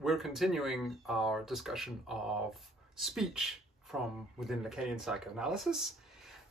we're continuing our discussion of speech from within Lacanian psychoanalysis,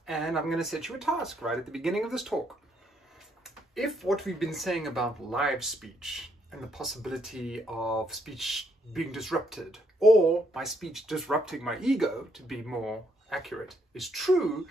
and I'm going to set you a task right at the beginning of this talk. If what we've been saying about live speech and the possibility of speech being disrupted, or my speech disrupting my ego, to be more accurate, is true,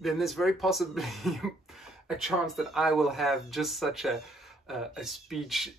then there's very possibly a chance that I will have just such a, a, a speech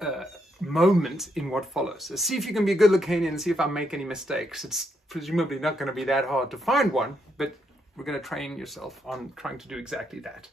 uh, moment in what follows. So see if you can be a good Lacanian and see if I make any mistakes. It's presumably not going to be that hard to find one, but we're going to train yourself on trying to do exactly that.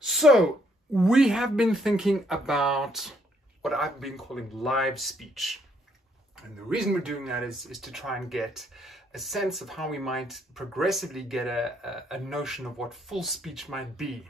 So we have been thinking about what I've been calling live speech. And the reason we're doing that is, is to try and get a sense of how we might progressively get a, a, a notion of what full speech might be.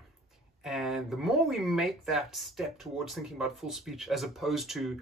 And the more we make that step towards thinking about full speech as opposed to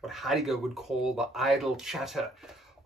what Heidegger would call the idle chatter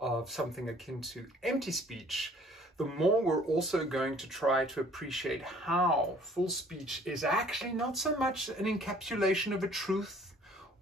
of something akin to empty speech, the more we're also going to try to appreciate how full speech is actually not so much an encapsulation of a truth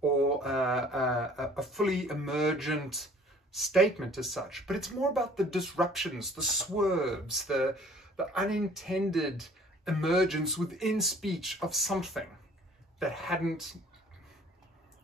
or a, a, a fully emergent statement as such, but it's more about the disruptions, the swerves, the, the unintended emergence within speech of something that hadn't,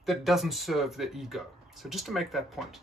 that doesn't serve the ego. So just to make that point.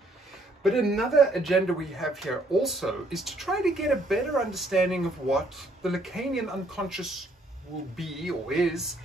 But another agenda we have here also is to try to get a better understanding of what the Lacanian unconscious will be or is.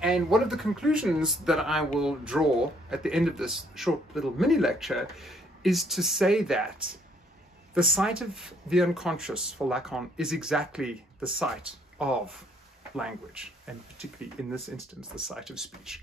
And one of the conclusions that I will draw at the end of this short little mini lecture is to say that the site of the unconscious for Lacan is exactly the site of language, and particularly in this instance, the site of speech.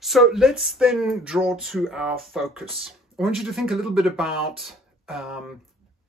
So let's then draw to our focus. I want you to think a little bit about um,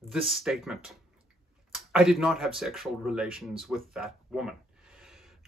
this statement. I did not have sexual relations with that woman.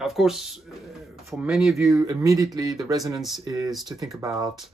Now, of course, uh, for many of you, immediately the resonance is to think about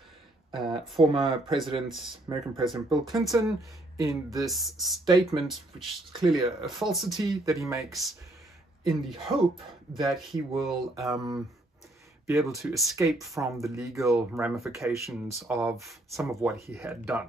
uh, former President, American President Bill Clinton, in this statement, which is clearly a, a falsity that he makes, in the hope that he will um, be able to escape from the legal ramifications of some of what he had done.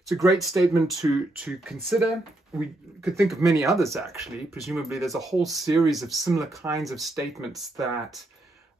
It's a great statement to, to consider. We could think of many others actually. Presumably there's a whole series of similar kinds of statements that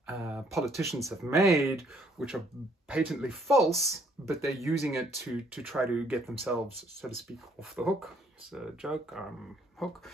uh, politicians have made, which are patently false, but they're using it to, to try to get themselves, so to speak, off the hook. It's a joke, um, hook.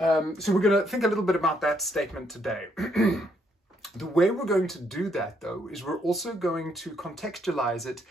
Um, so we're going to think a little bit about that statement today. the way we're going to do that, though, is we're also going to contextualize it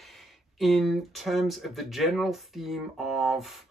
in terms of the general theme of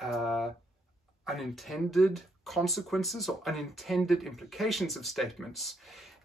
uh, unintended consequences or unintended implications of statements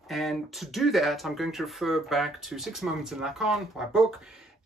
and to do that, I'm going to refer back to Six Moments in Lacan, my book,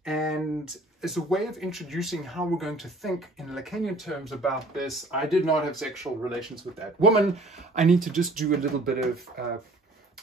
and as a way of introducing how we're going to think in Lacanian terms about this, I did not have sexual relations with that woman. I need to just do a little bit of uh,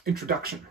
introduction.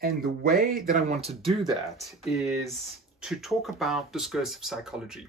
And the way that I want to do that is to talk about discursive psychology.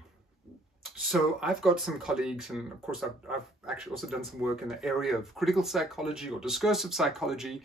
So I've got some colleagues, and of course I've, I've actually also done some work in the area of critical psychology or discursive psychology,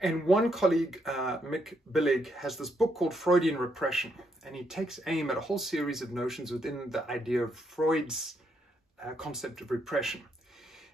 and one colleague, uh, Mick Billig, has this book called Freudian Repression, and he takes aim at a whole series of notions within the idea of Freud's uh, concept of repression.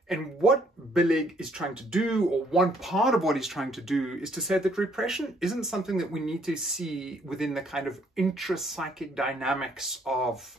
And what Billig is trying to do, or one part of what he's trying to do, is to say that repression isn't something that we need to see within the kind of intrapsychic dynamics of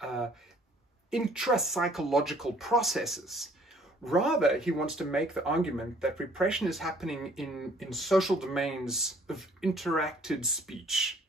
uh, intrapsychological processes Rather, he wants to make the argument that repression is happening in, in social domains of interacted speech,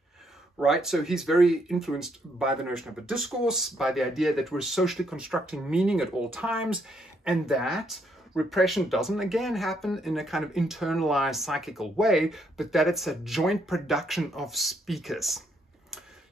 right? So he's very influenced by the notion of a discourse, by the idea that we're socially constructing meaning at all times, and that repression doesn't again happen in a kind of internalized psychical way, but that it's a joint production of speakers.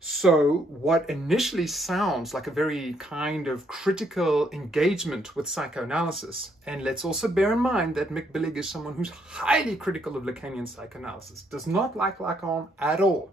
So what initially sounds like a very kind of critical engagement with psychoanalysis, and let's also bear in mind that Mick Billig is someone who's highly critical of Lacanian psychoanalysis, does not like Lacan at all.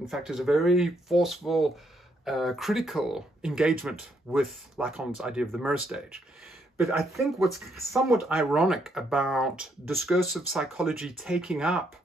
In fact, is a very forceful, uh, critical engagement with Lacan's idea of the mirror stage. But I think what's somewhat ironic about discursive psychology taking up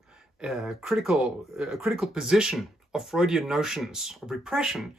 a critical, a critical position of Freudian notions of repression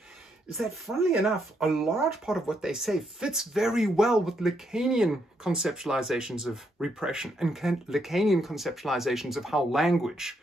is that, funnily enough, a large part of what they say fits very well with Lacanian conceptualizations of repression and Lacanian conceptualizations of how language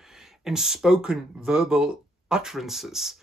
and spoken verbal utterances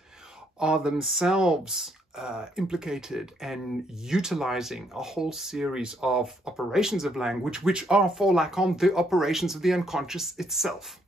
are themselves uh, implicated and utilizing a whole series of operations of language, which are, for Lacan, the operations of the unconscious itself.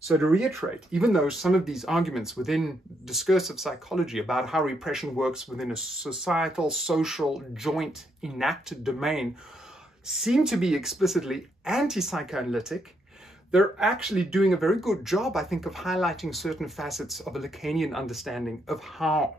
So to reiterate, even though some of these arguments within discursive psychology about how repression works within a societal, social, joint, enacted domain seem to be explicitly anti-psychoanalytic, they're actually doing a very good job, I think, of highlighting certain facets of a Lacanian understanding of how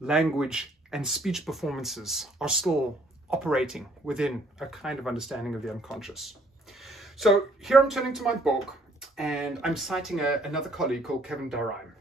language and speech performances are still operating within a kind of understanding of the unconscious. So here I'm turning to my book, and I'm citing a, another colleague called Kevin Durrheim.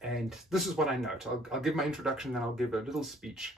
And this is what I note. I'll, I'll give my introduction, then I'll give a little speech.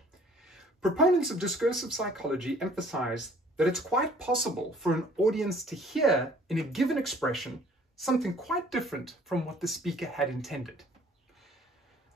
Proponents of discursive psychology emphasize that it's quite possible for an audience to hear in a given expression something quite different from what the speaker had intended.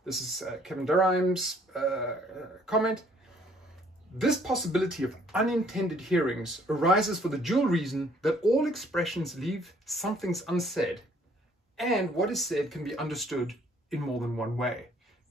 This is uh, Kevin Durrheim's uh, comment. This possibility of unintended hearings arises for the dual reason that all expressions leave somethings unsaid, and what is said can be understood in more than one way.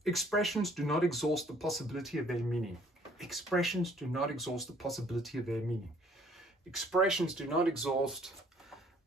Expressions do not exhaust the possibility of their meaning. Expressions do not exhaust the possibility of their meaning. Expressions do not exhaust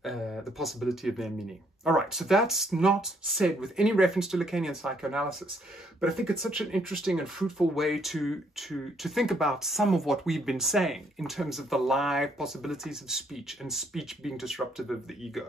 uh, the possibility of their meaning. All right, so that's not said with any reference to Lacanian psychoanalysis, but I think it's such an interesting and fruitful way to, to, to think about some of what we've been saying in terms of the live possibilities of speech and speech being disruptive of the ego.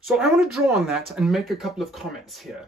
So I want to draw on that and make a couple of comments here.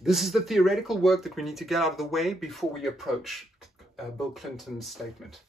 This is the theoretical work that we need to get out of the way before we approach uh, Bill Clinton's statement.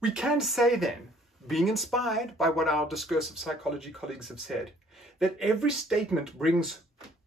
We can say then, being inspired by what our discursive psychology colleagues have said, that every statement brings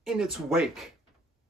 in its wake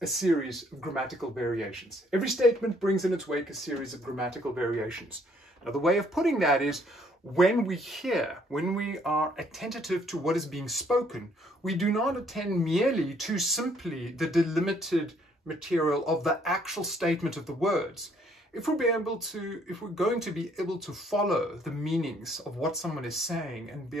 a series of grammatical variations. Every statement brings in its wake a series of grammatical variations. Now, the way of putting that is when we hear, when we are attentive to what is being spoken, we do not attend merely to simply the delimited material of the actual statement of the words. If we're able to, if we're going to be able to follow the meanings of what someone is saying and be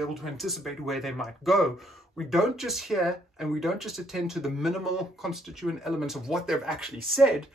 able to anticipate where they might go, we don't just hear and we don't just attend to the minimal constituent elements of what they've actually said,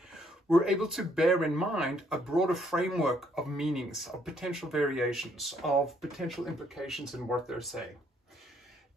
we're able to bear in mind a broader framework of meanings, of potential variations, of potential implications in what they're saying.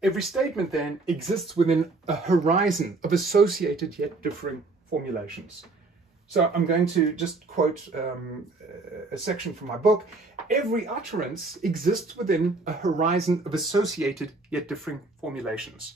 Every statement then exists within a horizon of associated yet differing formulations. So I'm going to just quote um, a section from my book. Every utterance exists within a horizon of associated yet differing formulations.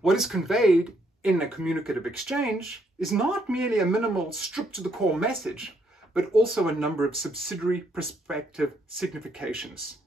What is conveyed in a communicative exchange is not merely a minimal strip to the core message, but also a number of subsidiary prospective significations.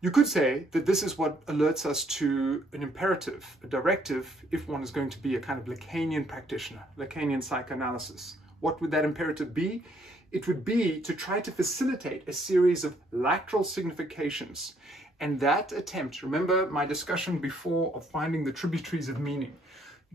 You could say that this is what alerts us to an imperative, a directive, if one is going to be a kind of Lacanian practitioner, Lacanian psychoanalysis. What would that imperative be? It would be to try to facilitate a series of lateral significations. And that attempt, remember my discussion before of finding the tributaries of meaning,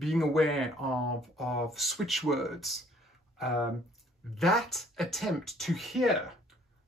being aware of, of switch words, um, that attempt to hear,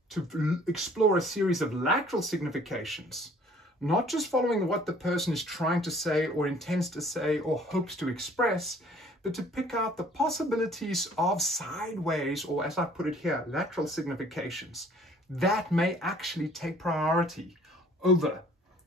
to explore a series of lateral significations, not just following what the person is trying to say or intends to say or hopes to express, but to pick out the possibilities of sideways, or as I put it here, lateral significations, that may actually take priority over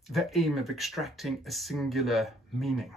the aim of extracting a singular meaning.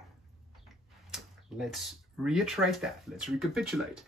Let's reiterate that. Let's recapitulate.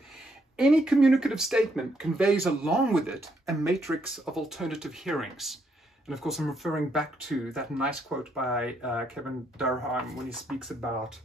Any communicative statement conveys along with it a matrix of alternative hearings. And of course, I'm referring back to that nice quote by uh, Kevin Durrheim when he speaks about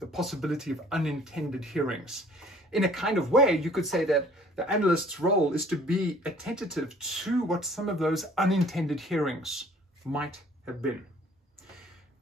the possibility of unintended hearings. In a kind of way, you could say that the analyst's role is to be attentive to what some of those unintended hearings might have been.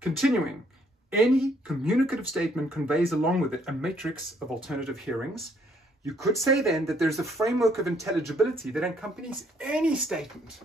Continuing, any communicative statement conveys along with it a matrix of alternative hearings. You could say then that there's a framework of intelligibility that accompanies any statement.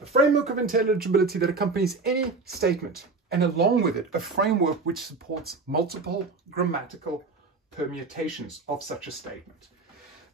A framework of intelligibility that accompanies any statement and along with it, a framework which supports multiple grammatical permutations of such a statement.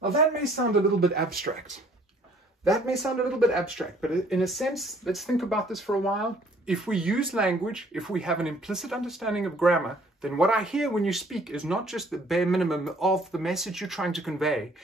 Now that may sound a little bit abstract. That may sound a little bit abstract, but in a sense, let's think about this for a while. If we use language, if we have an implicit understanding of grammar, then what I hear when you speak is not just the bare minimum of the message you're trying to convey.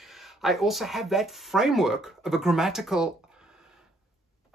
I also have that framework of a grammatical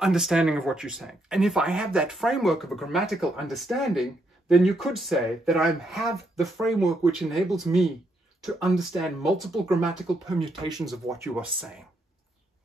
understanding of what you're saying. And if I have that framework of a grammatical understanding, then you could say that I have the framework which enables me to understand multiple grammatical permutations of what you are saying.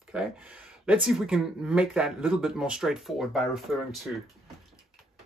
Okay, let's see if we can make that a little bit more straightforward by referring to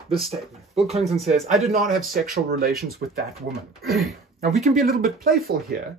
this statement. Bill Clinton says, I did not have sexual relations with that woman. now we can be a little bit playful here.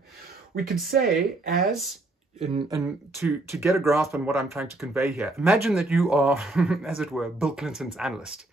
We could say as in, in, to, to get a grasp on what I'm trying to convey here, imagine that you are, as it were, Bill Clinton's analyst.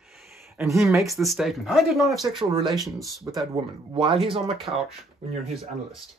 And he makes this statement, I did not have sexual relations with that woman while he's on the couch when you're his analyst.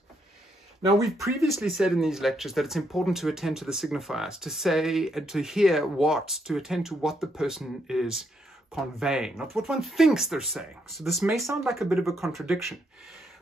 Now, we've previously said in these lectures that it's important to attend to the signifiers, to say and to hear what, to attend to what the person is conveying, not what one thinks they're saying. So this may sound like a bit of a contradiction,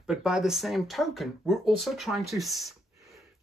but by the same token, we're also trying to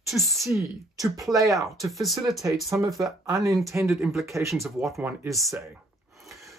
to see, to play out, to facilitate some of the unintended implications of what one is saying.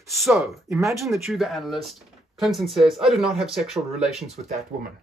So imagine that you're the analyst. Clinton says, I did not have sexual relations with that woman.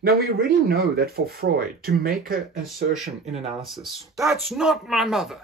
Now we already know that for Freud, to make an assertion in analysis, that's not my mother.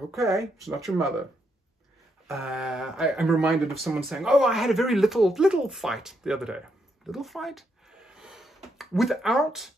Okay, it's not your mother. Uh, I, I'm reminded of someone saying, oh, I had a very little, little fight the other day. Little fight? Without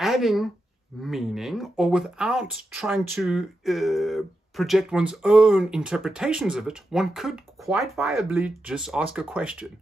adding meaning or without trying to uh, project one's own interpretations of it, one could quite viably just ask a question.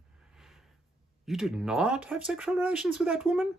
You did not have sexual relations with that woman?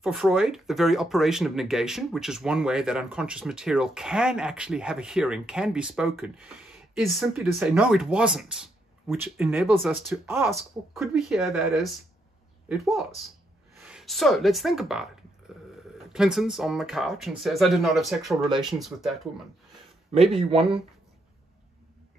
For Freud, the very operation of negation, which is one way that unconscious material can actually have a hearing, can be spoken, is simply to say, no, it wasn't, which enables us to ask, well, could we hear that as it was? So let's think about it. Clinton's on the couch and says, I did not have sexual relations with that woman. Maybe one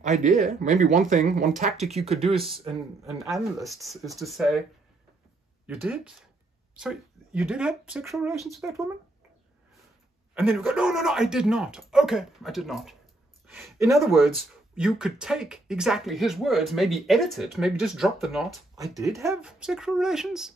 idea, maybe one thing, one tactic you could do as an, an analyst is to say, You did? So you did have sexual relations with that woman? And then you go, No, no, no, I did not. Okay, I did not. In other words, you could take exactly his words, maybe edit it, maybe just drop the not. I did have sexual relations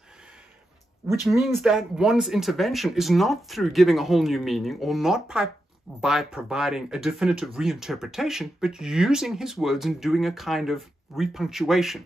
which means that one's intervention is not through giving a whole new meaning or not by, by providing a definitive reinterpretation, but using his words and doing a kind of repunctuation.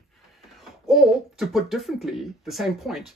Or, to put differently, the same point,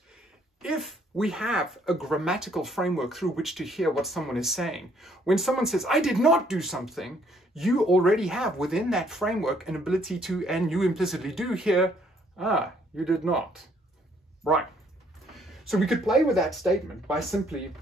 if we have a grammatical framework through which to hear what someone is saying, when someone says, I did not do something, you already have within that framework an ability to, and you implicitly do here, ah, you did not. Right. So we could play with that statement by simply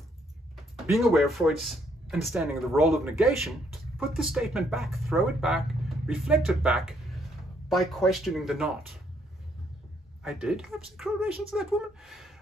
being aware of Freud's understanding of the role of negation, put the statement back, throw it back, reflect it back by questioning the not. I did have sexual relations with that woman.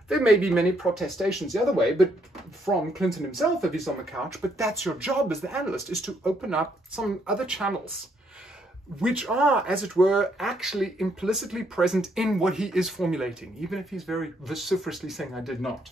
There may be many protestations the other way, but from Clinton himself if he's on the couch, but that's your job as the analyst, is to open up some other channels which are, as it were, actually implicitly present in what he is formulating, even if he's very vociferously saying, I did not.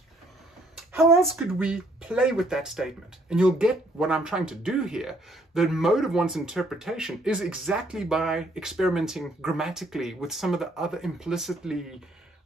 How else could we play with that statement? And you'll get what I'm trying to do here. The mode of one's interpretation is exactly by experimenting grammatically with some of the other implicitly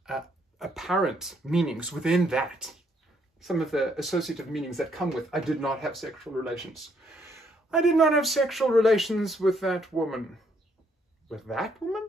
uh, apparent meanings within that. Some of the associative meanings that come with, I did not have sexual relations. I did not have sexual relations with that woman. With that woman?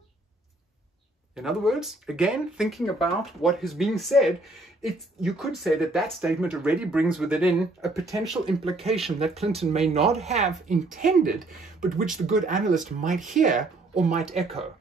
In other words, again, thinking about what is being said, it, you could say that that statement already brings with it a potential implication that Clinton may not have intended, but which the good analyst might hear or might echo.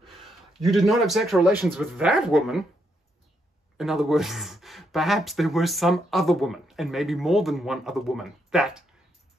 You did not have sexual relations with that woman. In other words, perhaps there were some other woman, and maybe more than one other woman, that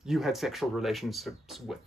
you had sexual relationships with.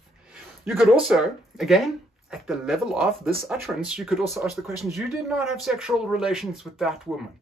You could also, again, at the level of this utterance, you could also ask the questions, you did not have sexual relations with that woman.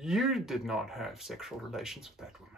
You did not have sexual relations with that woman.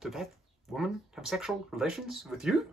Did that woman have sexual relations with you?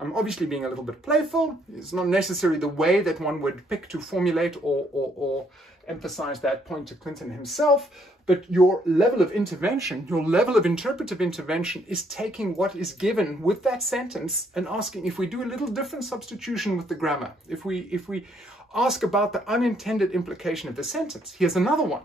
I'm obviously being a little bit playful. It's not necessarily the way that one would pick to formulate or, or, or emphasize that point to Clinton himself, but your level of intervention, your level of interpretive intervention is taking what is given with that sentence and asking if we do a little different substitution with the grammar, if we, if we ask about the unintended implication of the sentence. Here's another one.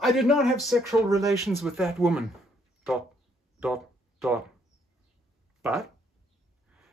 I did not have sexual relations with that woman. Dot, dot, dot. But,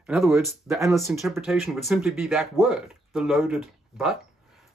in other words, the analyst's interpretation would simply be that word, the loaded but,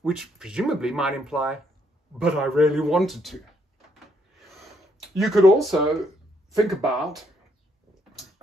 which presumably might imply, but I really wanted to. You could also think about,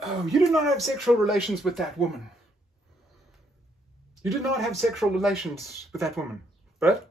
oh, you did not have sexual relations with that woman. You did not have sexual relations with that woman, but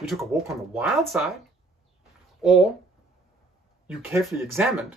you took a walk on the wild side, or you carefully examined.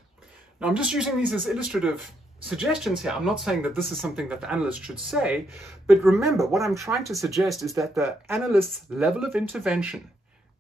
Now, I'm just using these as illustrative suggestions here. I'm not saying that this is something that the analyst should say, but remember, what I'm trying to suggest is that the analyst's level of intervention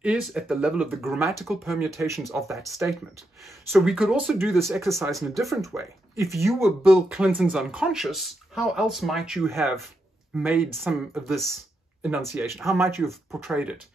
is at the level of the grammatical permutations of that statement. So we could also do this exercise in a different way. If you were Bill Clinton's unconscious, how else might you have made some of this enunciation? How might you have portrayed it?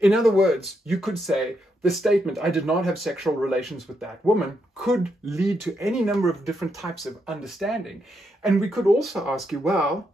In other words, you could say, the statement, I did not have sexual relations with that woman, could lead to any number of different types of understanding. And we could also ask you, well,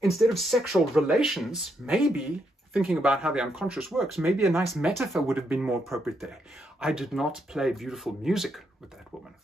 instead of sexual relations, maybe thinking about how the unconscious works, maybe a nice metaphor would have been more appropriate there. I did not play beautiful music with that woman.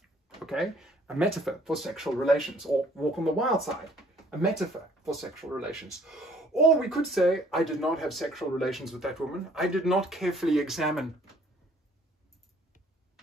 Okay? A metaphor for sexual relations, or walk on the wild side. A metaphor for sexual relations. Or we could say, I did not have sexual relations with that woman. I did not carefully examine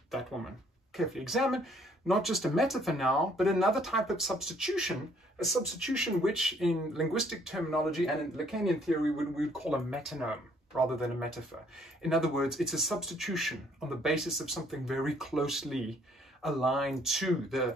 that woman. Carefully examine, not just a metaphor now, but another type of substitution, a substitution which in linguistic terminology and in Lacanian theory we would call a metonym rather than a metaphor. In other words, it's a substitution on the basis of something very closely aligned to the,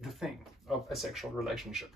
the thing of a sexual relationship.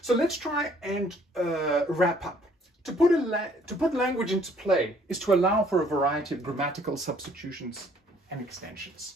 So let's try and uh, wrap up. To put, to put language into play is to allow for a variety of grammatical substitutions and extensions.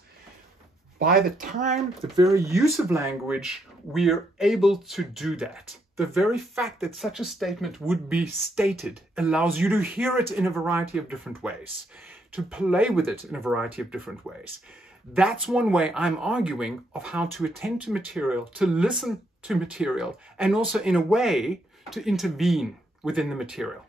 By the time, the very use of language, we are able to do that. The very fact that such a statement would be stated allows you to hear it in a variety of different ways, to play with it in a variety of different ways. That's one way I'm arguing of how to attend to material, to listen to material, and also in a way to intervene within the material.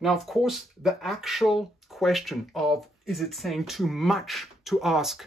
Now, of course, the actual question of is it saying too much to ask,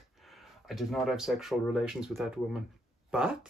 I did not have sexual relations with that woman, but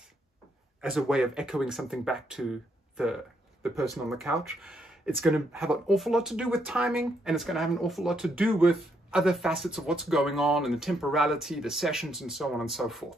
as a way of echoing something back to the, the person on the couch, it's going to have an awful lot to do with timing and it's going to have an awful lot to do with other facets of what's going on and the temporality, the sessions, and so on and so forth.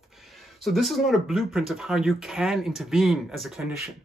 So this is not a blueprint of how you can intervene as a clinician,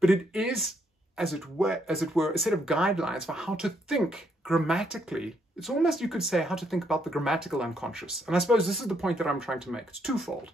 but it is, as it were, as it were, a set of guidelines for how to think grammatically. It's almost, you could say, how to think about the grammatical unconscious. And I suppose this is the point that I'm trying to make. It's twofold.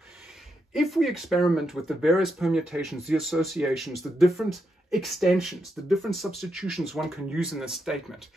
If we experiment with the various permutations, the associations, the different extensions, the different substitutions one can use in a statement,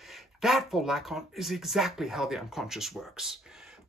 that for Lacan is exactly how the unconscious works.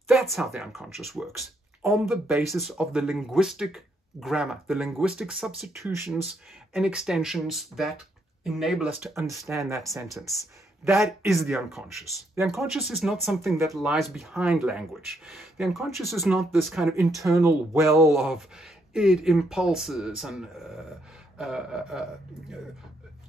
That's how the unconscious works, on the basis of the linguistic grammar, the linguistic substitutions and extensions that enable us to understand that sentence. That is the unconscious. The unconscious is not something that lies behind language. The unconscious is not this kind of internal well of id impulses and uh, uh, uh, uh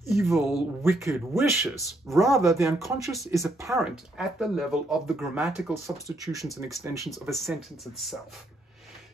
evil, wicked wishes. Rather, the unconscious is apparent at the level of the grammatical substitutions and extensions of a sentence itself.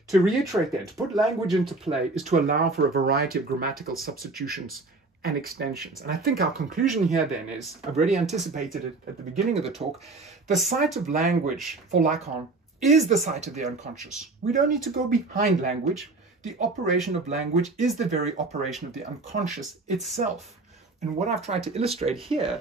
To reiterate that, to put language into play is to allow for a variety of grammatical substitutions and extensions. And I think our conclusion here then is, I've already anticipated it at the beginning of the talk, the site of language for Lacan is the site of the unconscious. We don't need to go behind language. The operation of language is the very operation of the unconscious itself. And what I've tried to illustrate here,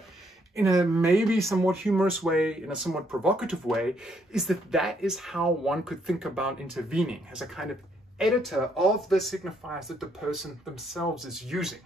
in a maybe somewhat humorous way, in a somewhat provocative way, is that that is how one could think about intervening as a kind of editor of the signifiers that the person themselves is using.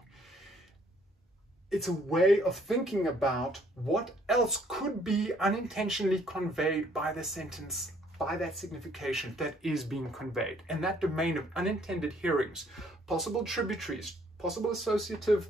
It's a way of thinking about what else could be unintentionally conveyed by the sentence, by that signification that is being conveyed. And that domain of unintended hearings, possible tributaries, possible associative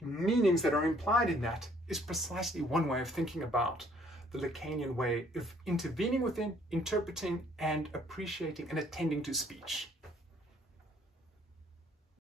meanings that are implied in that is precisely one way of thinking about the Lacanian way of intervening within, interpreting, and appreciating and attending to speech.